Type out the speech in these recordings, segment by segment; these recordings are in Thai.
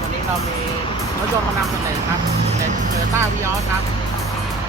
วันนี้เรามีรถยนต์มานำเสนอครับ เป็นเ o อร์ต้าวีออสครับ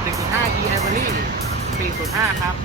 1.5 e i v o r y 4.5 ครับ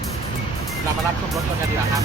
เรามารับชมรถยนต์กันดีกว่าครับ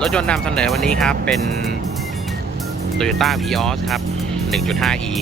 รถยนต์นำเสนอวันนี้ครับเป็น Toyota Vios ครับ 1.5e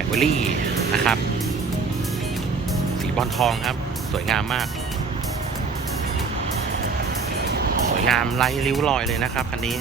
Ivory นะครับ สีบอลทองครับ สวยงามมาก สวยงามไร้ริ้วรอยเลยนะครับคันนี้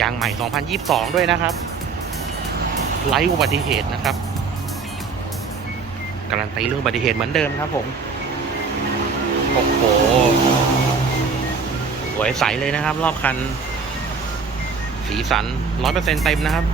ยางใหม่ 2022 ด้วยนะครับไร้อุบัติเหตุนะครับการันตีเรื่องอุบัติเหตุเหมือนเดิมครับผมโอ้โหสวยใสเลยนะครับ รอบคัน สีสัน 100%เต็มนะครับ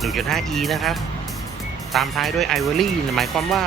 1.5e นะครับ ตามท้ายด้วย Ivory หมายความว่า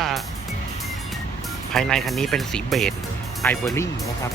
ภายในคันนี้เป็นสีเบจไอวอรี่นะครับ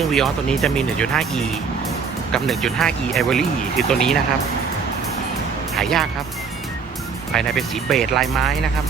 ซึ่ง v ีออตัวนี้จะมี 1.5e กับ 1.5e Ivory คือตัวนี้นะครับ หายากครับ ภายในเป็นสีเบจลายไม้นะครับ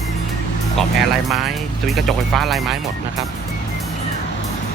กรอบแอร์ลายไม้สวิตกระจกไฟฟ้าลายไม้หมดนะครับ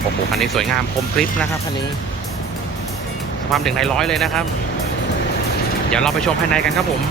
โอ้โหคันนี้สวยงามคมกริปนะครับคันนี้สภาพหนึ่งในร้อยเลยนะครับ เดี๋ยวเราไปชมภายในกันครับผม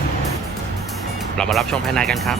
เรามารับชมภายในกันครับ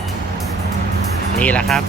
นี่แหละครับ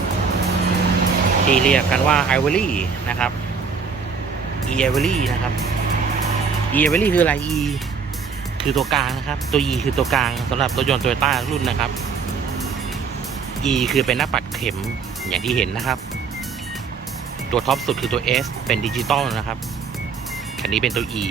ที่เรียกกันว่า Ivory นะครับ e Ivory นะครับ e Ivory คืออะไร e คือตัวกลางนะครับ ตัว e คือตัวกลางสำหรับรถยนต์โตโยต้ารุ่นนะครับ e คือเป็นหน้าปัดเข็มอย่างที่เห็นนะครับ ตัวท็อปสุดคือตัว s เป็นดิจิตอลนะครับคันนี้เป็นตัว e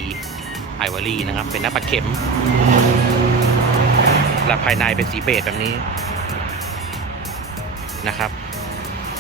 Ivory นะครับ เป็นหน้าปัดเข็มและภายในเป็นสีเบจแบบนี้นะครับ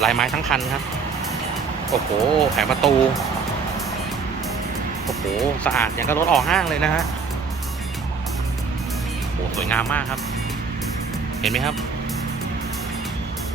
ลายไม้ทั้งคันครับ โอ้โห แผงประตู โอ้โหสะอาดอย่างกับรถออกห้างเลยนะฮะโอ้สวยงามมากครับ เห็นไหมครับ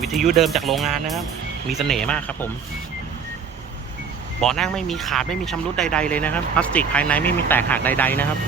วิทยุเดิมจากโรงงานนะครับ มีเสน่ห์มากครับผมเบาะนั่งไม่มีขาดไม่มีชำรุดใดๆเลยนะครับพลาสติกภายในไม่มีแตกหักใด ๆ นะครับ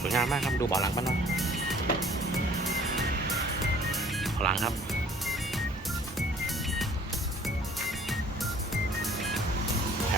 สวยงามมากครับดูเบาะหลังบ้างน่อยหลังครับ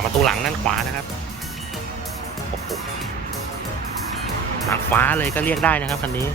ประตูหลังด้านขวานะครับโอ้โหหลังฟ้าเลยก็เรียกได้นะครับคันนี้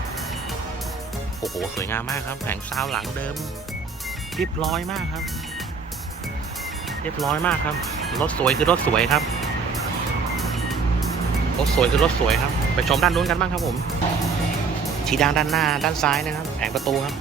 โอ้โหสวยงามมากครับแผงซาวหลังเดิมเรียบร้อยมากครับ เรียบร้อยมากครับรถสวยคือรถสวยครับรถสวยคือรถสวยครับ ไปชมด้านนู้นกันบ้างครับผมชีด้านด้านหน้าด้านซ้ายนะครับแผงประตูครับ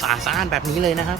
สะอาดสะอ้านแบบนี้เลยนะครับ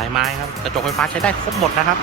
ลายไม้ครับกระจกไฟฟ้าใช้ได้ครบหมดนะครับ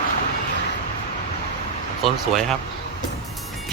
โซนสวยครับ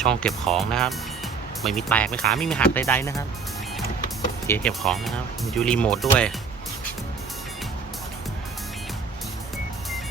ช่องเก็บของนะครับ ไม่มีแตกไม่ขาไม่มีหักใดๆนะครับเกียร์เก็บของนะครับมีดูรีโมทด้วย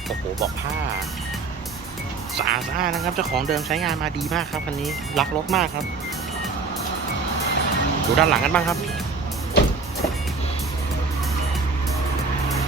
โอ้โหบอกผ้าสะอาดสะอานนะครับเจ้าของเดิมใช้งานมาดีมากครับคันนี้รักรถมากครับ ดูด้านหลังกันบ้างครับ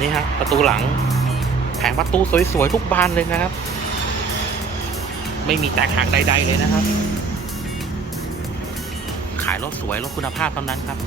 นี่ฮะประตูหลัง แผงประตูสวยๆทุกบานเลยนะครับ ไม่มีแตกหักใด ๆ เลยนะครับ ขายรถสวยรถคุณภาพเท่านั้นครับ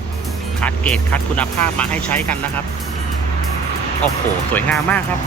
คัดเกรดคัดคุณภาพมาให้ใช้กันนะครับ โอ้โห สวยงามมากครับ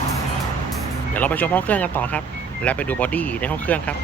เดี๋ยวเราไปชมห้องเครื่องกันต่อครับ แล้วไปดูบอดี้ในห้องเครื่องครับ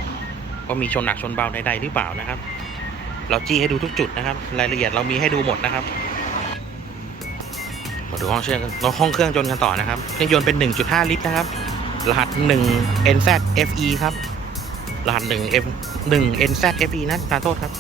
ว่ามีชนหนักชนเบาใดๆหรือเปล่านะครับ เราจี้ให้ดูทุกจุดนะครับ รายละเอียดเรามีให้ดูหมดนะครับ มาดูห้องเครื่องห้องเครื่องยนต์กันต่อนะครับเครื่องยนต์เป็น 1.5 ลิตรนะครับ รหัส 1 NZ FE ครับ รหัส1 F 1 NZ FE นะทานโทษครับ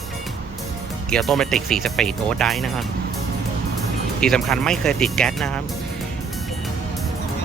เกียร์โตเมติก4สปีดโอไดนะครับ ที่สำคัญไม่เคยติดแก๊สนะครับ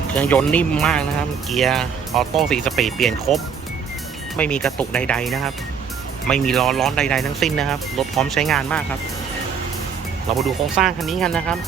เครื่องยนต์นิ่มมากนะครับ เกียร์ออโต้4สปีดเปลี่ยนครบ ไม่มีกระตุกใด ๆ นะครับ ไม่มีล้อร้อนใด ๆ ทั้งสิ้นนะครับ รถพร้อมใช้งานมากครับ เรามาดูโครงสร้างคันนี้กันนะครับ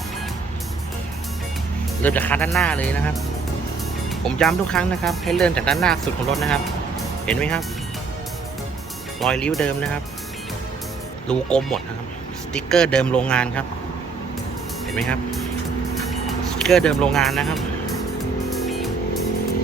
เริ่มจากคันด้านหน้าเลยนะครับ ผมย้ำทุกครั้งนะครับ ให้เริ่มจากด้านหน้าสุดของรถนะครับ เห็นไหมครับ รอยริ้วเดิมนะครับรูกลมหมดนะครับ สติกเกอร์เดิมโรงงานครับ เห็นไหมครับ สติกเกอร์เดิมโรงงานนะครับ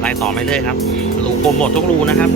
ไล่ต่อไปเลยครับรูกลมหมดทุกรูนะครับ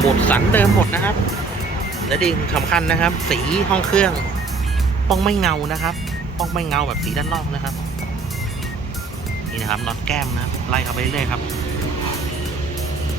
หมดสันเดิมหมดนะครับ และดิ่งสำคัญนะครับ สีห้องเครื่อง ต้องไม่เงานะครับ ต้องไม่เงาแบบสีด้านนอกนะครับ นี่นะครับน็อตแก้มนะไล่เข้าไปเรื่อยๆครับ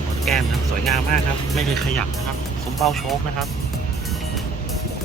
น็อตแก้มครับสวยงามมากครับ ไม่เคยขยับนะครับซุ้มเป้าโชคนะครับ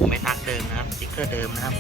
เมทักเดิมนะครับสติ๊กเกอร์เดิมนะครับ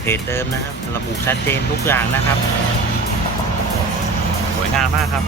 เพจเดิมนะครับ ระบุชัดเจนทุกอย่างนะครับ สวยงามมากครับ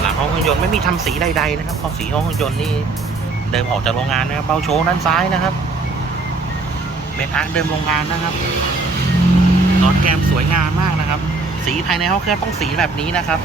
หลังห้องเครื่องยนต์ไม่มีทำสีใดๆนะครับเพราะสีห้องเครื่องยนต์นี่เดิมออกจากโรงงานนะครับเป้าโชว์ด้านซ้ายนะครับ เป็นอาร์คเดิมโรงงานนะครับน็อตแกมสวยงามมากนะครับ สีภายในห้องเครื่องต้องสีแบบนี้นะครับ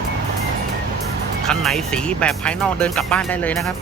คันไหนสีแบบภายนอกเดินกลับบ้านได้เลยนะครับ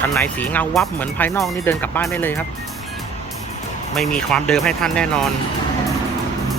คันไหนสีเงาวับเหมือนภายนอกนี่เดินกลับบ้านได้เลยครับ ไม่มีความเดิมให้ท่านแน่นอน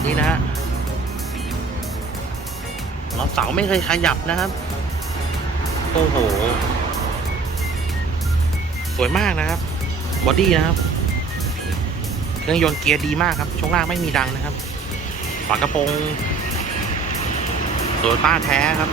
นี่นะฮะล้อเสาไม่เคยขยับนะครับ โอ้โห สวยมากนะครับ บอดี้นะครับ เครื่องยนต์เกียร์ดีมากครับ ช่วงล่างไม่มีดังนะครับ ฝากระโปรงโดยต้าแท้ครับ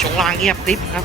ช่วงล่างเงียบกริบครับ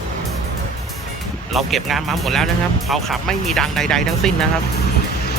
เราเก็บงานมาหมดแล้วนะครับเผาขับไม่มีดังใด ๆ ทั้งสิ้นนะครับ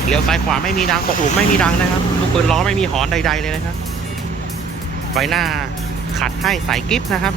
เลี้ยวซ้ายขวาไม่มีดังตกหลุมไม่มีดังนะครับลูกปืนล้อไม่มีหอนใด ๆ เลยนะครับไฟหน้าขัดให้สายกิฟนะครับ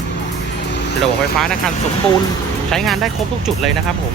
ระบบไฟฟ้านะคันสมบูรณ์ใช้งานได้ครบทุกจุดเลยนะครับผม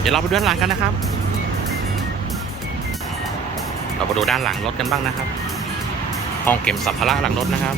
เดี๋ยวเราไปดูด้านหลังกันนะครับ เราไปดูด้านหลังรถกันบ้างนะครับ ห้องเก็บสัมภาระหลังรถนะครับ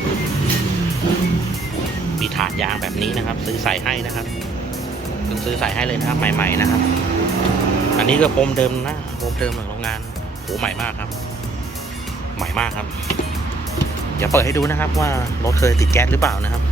มีถาดยางแบบนี้นะครับ ซื้อใส่ให้นะครับเพิ่งซื้อใส่ให้เลยนะครับ ใหม่ ๆนะครับ อันนี้ก็โปมเดิมนะโปมเดิมของโรงงานโหใหม่มากครับ ใหม่มากครับเดี๋ยวเปิดให้ดูนะครับ ว่ารถเคยติดแก๊สหรือเปล่านะครับ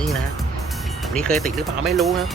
นี่นะอั นี้เคยติดหรือเปล่าไม่รู้ครับ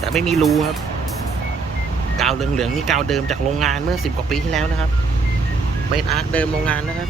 แต่ไม่มีรูครับ กาวเหลืองๆนี่กาวเดิมจากโรงงานเมื่อสิบกว่าปีที่แล้วนะครับเป็นอาร์คเดิมโรงงานนะครับ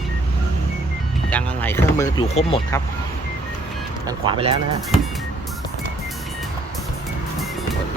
ยางอะไหล่เครื่องมืออยู่ครบหมดครับด้านขวาไปแล้วนะฮะ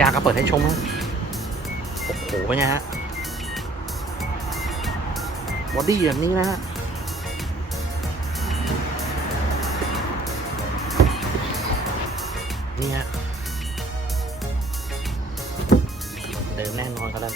ยางก็เปิดให้ชมครับโอ้โหเป็นไงฮะบอดี้แบบนี้นะฮะ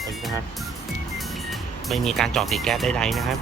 น่นอนการันตีนะครับ ไม่มีการเจอดติดแก๊สใดๆนะครับ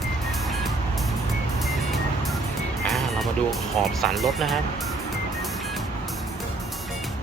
อ่าเรามาดูขอบสันรถนะครับ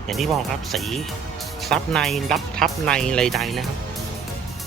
อย่างที่บอกครับสีซับในรับทับในอะไรใดนะครับ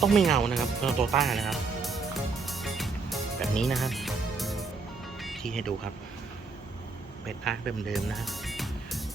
ต้องไม่เงานะครับเพื่อโตต้านะครับ แบบนี้นะครับ ที่ให้ดูครับ เป็นอาร์คเดิมๆนะครับ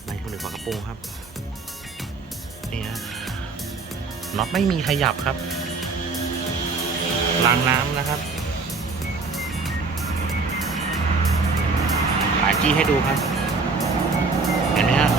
ในคนหนึ่งฝากระโปรงครับนี่ฮะ น็อตไม่มีขยับครับรางน้ำนะครับขายจี้ให้ดูครับ เห็นไหมฮะ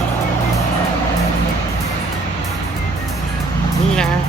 นี่นะฮะ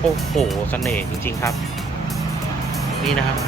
โอ้โหเสน่ห์จริง ๆครับ นี่นะครับ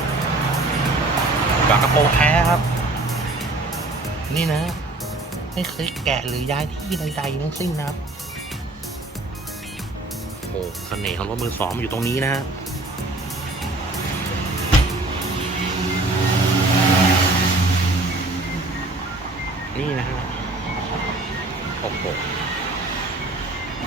ฝากระโปรงแท้ครับ นี่นะ ไม่เคยแกะหรือย้ายที่ใดๆทั้งสิ้นนะครับ เสน่ห์ของรถมือสองมันอยู่ตรงนี้นะฮะนี่นะฮะโอ้โห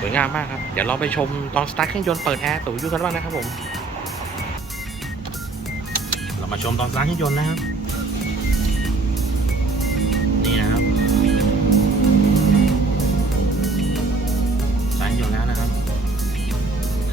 สวยงามมากครับ เดี๋ยวเราไปชมตอนสตาร์ทเครื่องยนต์เปิดแอร์ตู่ยุกันบ้างนะครับผม เรามาชมตอนสตาร์ทเครื่องยนต์นะครับ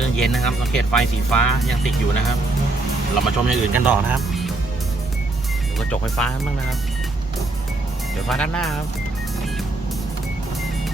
รื่องเย็นนะครับสังเกตไฟสีฟ้ายังติดอยู่นะครับ เรามาชมอย่างอื่นกันต่อนะครับดูกระจกไฟฟ้าบ้างนะครับ เดี๋ยวฟ้าด้านหน้าครับ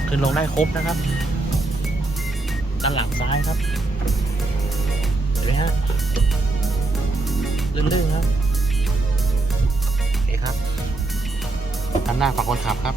ขึ้นลงได้ครบนะครับ ด้านหลังซ้ายครับเห็นไหมฮะลื่นๆครับโอเคครับด้านหน้าฝั่งคนขับครับ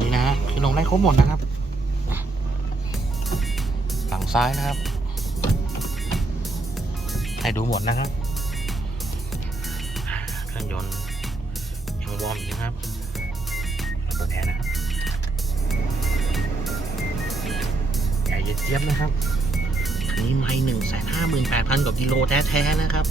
นี่นะฮะคือลงได้ครบหมดนะครับ ซ้ายนะครับ ให้ดูหมดนะครับ เครื่องยนต์ยังวอร์มอยู่นะครับเปิดแอร์นะครับใหญ่เจี๊ยบนะครับอันนี้ไม่หนึ่งแสนห้าหมื่นแปดพันกว่ากิโลแท้ๆนะครับ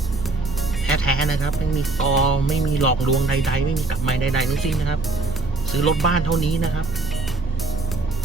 แท้ๆนะครับ ไม่มีกอไม่มีหลอกลวงใด ๆ ไม่มีกลับไม้ใดๆทั้งสิ้นนะครับ ซื้อรถบ้านเท่านี้นะครับ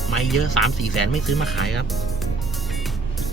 ไม่เยอะสามสี่แสนไม่ซื้อมาขายครับ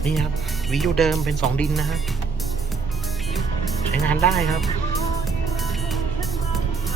นี่ครับวิวเดิมเป็นสองดินนะฮะใช้งานได้ครับ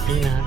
นี่นะ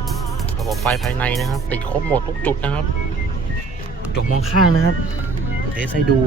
ระบบไฟภายในนะครับ ติดครบหมดทุกจุดนะครับจกมองข้างนะครับเทสให้ดู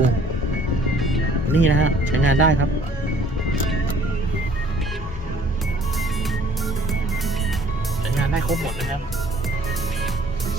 นี่นะฮะใช้งานได้ครับใช้งานได้ครบหมดนะครับ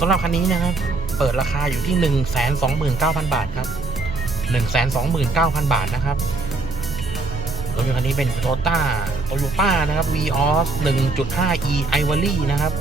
สำหรับคันนี้นะครับ เปิดราคาอยู่ที่ 1 2 9 0 0 0 บาทครับ 1 2 9 0 0 0 บาทนะครับรถยนต์คันนี้เป็น Toyota Toyota นะครับ Vios 1.5e Ivory นะครับ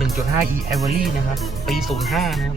1.5e Ivory นะครับ ปี 05 นะครับ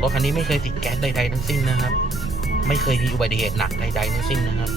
รถคันนี้ไม่เคยติดแก๊สใดๆทั้งสิ้นนะครับ ไม่เคยมีอุบัติเหตุหนักใดๆทั้งสิ้นนะครับ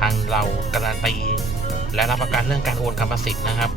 ทางเราการันตีและรับประกันเรื่องการโอนกรรมสิทธิ์นะครับ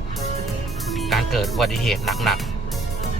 การเกิดอุบัติเหตุหนัก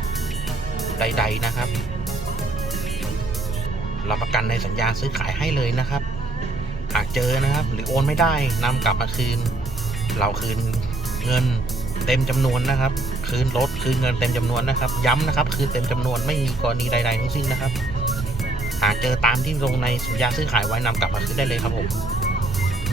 ๆ ใด ๆ นะครับ รับประกันในสัญญาซื้อขายให้เลยนะครับ หากเจอนะครับ หรือโอนไม่ได้นำกลับมาคืน เราคืนเงินเต็มจำนวนนะครับ คืนรถคืนเงินเต็มจำนวนนะครับ ย้ำนะครับ คืนเต็มจำนวนไม่มีกรณีใดๆทั้งสิ้นนะครับ หากเจอตามที่ลงในสัญญาซื้อขายไว้นำกลับมาคืนได้เลยครับผม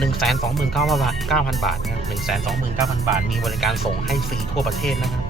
1 2 9 0 0 0บาท9,000 บาทนะครับ1 2 9 0 0 0 บาท มีบริการส่งให้ฟรีทั่วประเทศนะครับ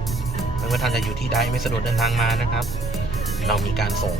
ไม่ว่าท่านจะอยู่ที่ใดไม่สะดวกเดินทางมานะครับ เรามีการส่ง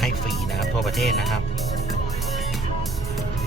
ให้ฟรีนะครับทั่วประเทศนะครับ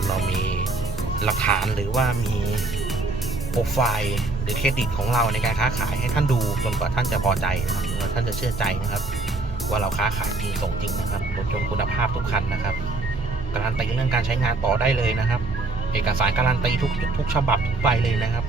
เรามีหลักฐานหรือว่ามีโปรไฟล์หรือเครดิตของเราในการค้าขายให้ท่านดูจนกว่าท่านจะพอใจนะครับหรือว่าท่านจะเชื่อใจนะครับ ว่าเราค้าขายจริงส่งจริงนะครับรถยนต์คุณภาพทุกคันนะครับการันตีเรื่องการใช้งานต่อได้เลยนะครับ เอกสารการันตีทุกทุกฉบับทุกใบเลยนะครับ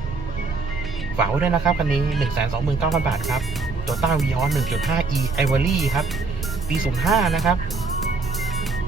ฝากไว้ด้วยนะครับคันนี้ 1 2 9 0 0 0 บาทครับ Toyota Vios 1.5e Ivory ครับ ปี 05 นะครับ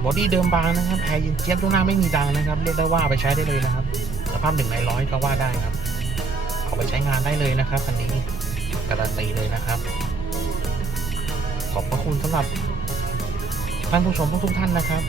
บอดี้เดิมบางนะครับแอร์เย็นเจี๊ยบทุกหน้าไม่มีดังนะครับ เรียกได้ว่าไปใช้ได้เลยนะครับสภาพหนึ่งในร้อยก็ว่าได้ครับ เอาไปใช้งานได้เลยนะครับคันนี้การันตีเลยนะครับ ขอบพระคุณสำหรับท่านผู้ชมทุกๆท่านนะครับ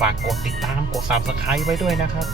ฝากกดติดตามกด subscribe ไว้ด้วยนะครับ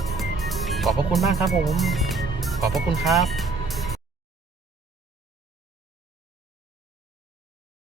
ขอบพระคุณมากครับผม ขอบพระคุณครับ